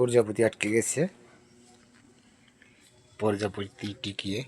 প্রজাপতি আটকে গেছে। প্রজাপতি টিকিয়ে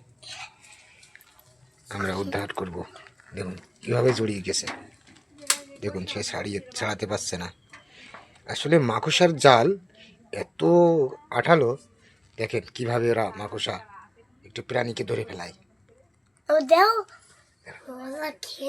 আমরা উদ্ধার করব। দেখুন কীভাবে জড়িয়ে গেছে। দেখুন সে ছাড়িয়ে ছাড়াতে পারছে না। আসলে মাকুসার জাল এত আঠালো দেখেন কীভাবে ওরা মাকুসা একটু প্রাণীকে ধরে ফেলায়।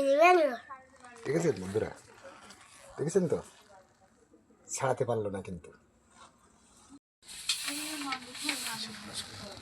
নেবেন না। বন্ধুরা? দেখেছেন তো? ছাড়াতে পারল না কিন্তু এই বাসা রে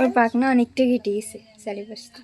ওর পাখনা অনেকটা কেটে গেছে চারিপাশটা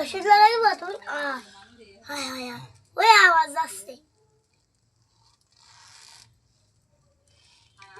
ওষুধ লাগাইব তুমি হায় হায় হায়। ওই আওয়াজ আসছে।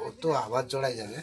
ও তো আবার জড়াই যাবে।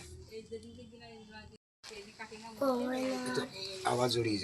আবার জড়িয়ে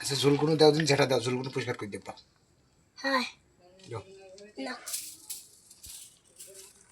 আচ্ছা ঝুলগুলো দাও দিন ঝেঁটা দাও ঝুলগুলো পরিষ্কার করে দেবা হায়।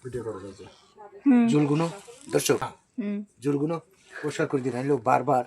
ভিডিও করো ঝুলগুলো দর্শক ঝুলগুলো পরিষ্কার করে দিন নাহলে ও বারবার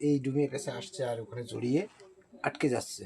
এই ডুমের কাছে আসছে আর ওখানে জড়িয়ে আটকে যাচ্ছে।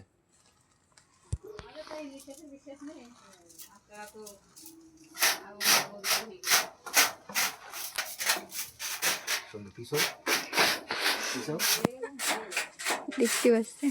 দেখতে পাচ্ছে।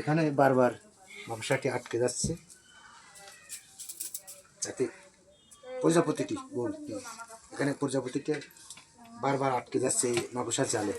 এখানে বারবার ব্যবসাটি আটকে যাচ্ছে। যাতে প্রজাপতিটি বলতে এখানে প্রজাপতিকে বারবার আটকে যাচ্ছে এই মাকসার জালে।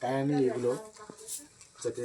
তাই আমি এগুলো যাতে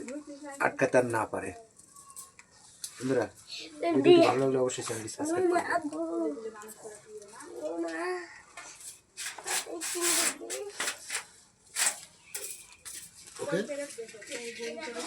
আটকাতে আর না পারে। বন্ধুরা ভিডিওটি ভালো লাগলে অবশ্যই চ্যানেলটি সাবস্ক্রাইব করবেন। ওকে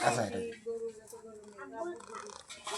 আচ্ছা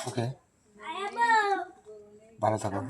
ওকে ভালো থাকো?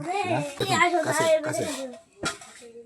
দেখুন, কাছে কাছে।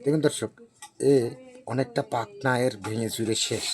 দেখুন দর্শক এ অনেকটা পাকনা এর ভেঙে চুরে শেষ।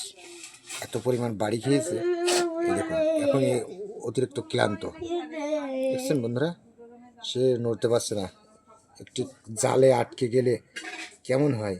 এত পরিমাণ বাড়ি খেয়েছে। এই দেখুন এখন এ অতিরিক্ত ক্লান্ত। দেখছেন বন্ধুরা? সে নড়তে পারছে না। একটি জালে আটকে গেলে কেমন হয়?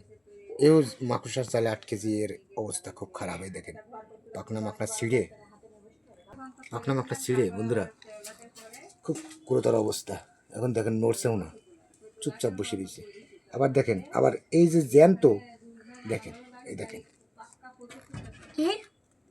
এও মাকুসার জালে আটকে দিয়ে এর অবস্থা খুব খারাপ হয় দেখেন। পাকনা মাকনা ছিঁড়ে। পাকনা মাকনা ছিঁড়ে বন্ধুরা। খুব গুরুতর অবস্থা। এখন দেখেন নড়ছেও না চুপচাপ বসে দিয়েছে আবার দেখেন আবার এই যে জ্যান্ত দেখেন এই দেখেন।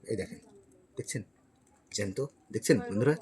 এই দেখেন দেখছেন? জ্যান্ত দেখছেন বন্ধুরা?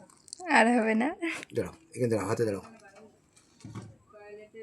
আর হবে না। দাঁড়াও এখানে দাঁড়াও হাতে দাঁড়াও।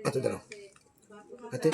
হাতে দাঁড়াও। হাতে?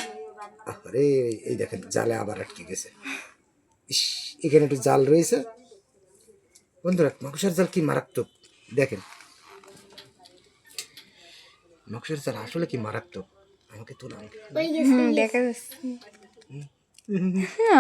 আরে এই দেখেন জালে আবার আটকে গেছে। ইস এখানে একটু জাল রয়েছে। বন্ধুরা মাকসার জাল কি মারাত্মক? দেখেন। মাকসার জাল আসলে কি মারাত্মক? আমাকে তোলা দেখা যাচ্ছে।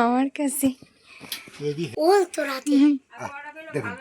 আমার কাছে। ও তো রাতে। আহ, দেখুন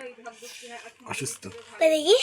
অসুস্থ। দেখি।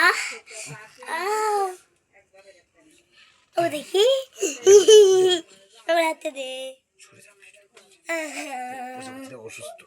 আহ আহ। ও দেখি। আমার হাতে দে। অসুস্থ!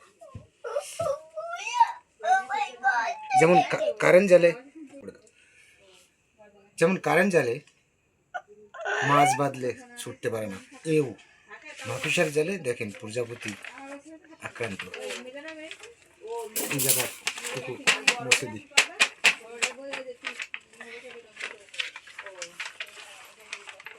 যেমন কারেন্ট জালে যেমন কারেন্ট জালে মাছ বাঁধলে ছুটতে পারে না। এও মাকুসার জালে দেখেন প্রজাপতি আক্রান্ত। এই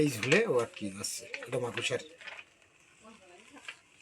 এই ঝুলে ও আর কি যাচ্ছে এটা মাকুসার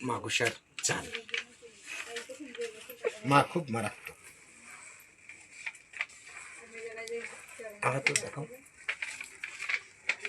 মাকুসার চাল। মা খুব মারাত্মক। আহত দেখো।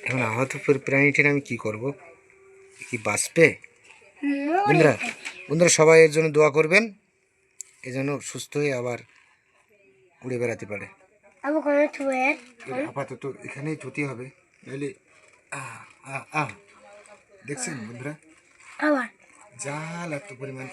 এখন আহত প্র- প্রাণীটির আমি কি করব? কি বাঁচবে? বন্ধুরা বন্ধুরা সবাই এর জন্য দোয়া করবেন। এই জন্য সুস্থ হয়ে আবার উড়ে বেড়াতে পারে। আপাতত এখানেই থুতি হবে। আহ দেখছেন বন্ধুরা? জাল এত পরিমাণ।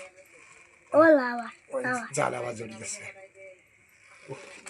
জাল আবার জড়িয়ে গেছে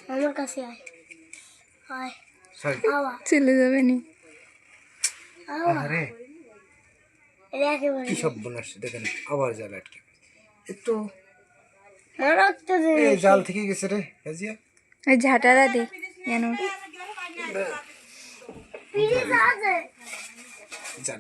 আমার কাছে আয়। চলে। যাবে নি। আবার আরে একেবারে কি সব বোনাস দেখেন আবার জাল আটকে একটু জাল থেকে গেছে রে হাজিয়া। ওই ঝাঁটারা দে যেন প্লিজ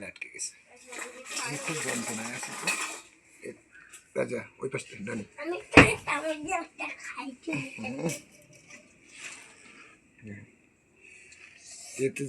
আটকে গেছে। তো রাজা ওই পাশ থেকে ডানি খাইছি।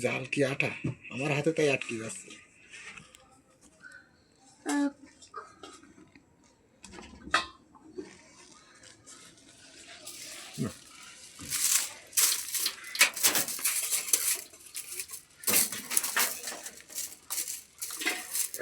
জাল কি আটা? আমার হাতে তাই আটকে যাচ্ছে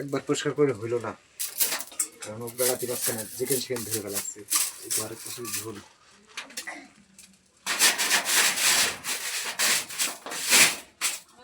একবার পরিষ্কার করে হইল না। কারণ বেড়াতে পারছে না, যেখানে সেখানে ধরে ফেলাচ্ছে। ঘরে কিছু ঝোল পিছাও, একটু পিছাও।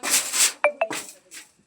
হ্যাঁ।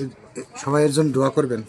এ- এ- সবাই জন্য দোয়া করবেন।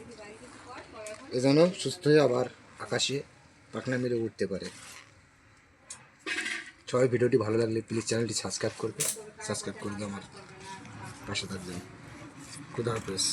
এ যেন সুস্থ হয়ে আবার আকাশে পাখনা মেরে উঠতে পারে। সবাই ভিডিওটি ভালো লাগলে প্লিজ চ্যানেলটি সাবস্ক্রাইব করবে। সাবস্ক্রাইব করে দিয়ে আমার পাশে থাকবেন। খুদা হাফেজ।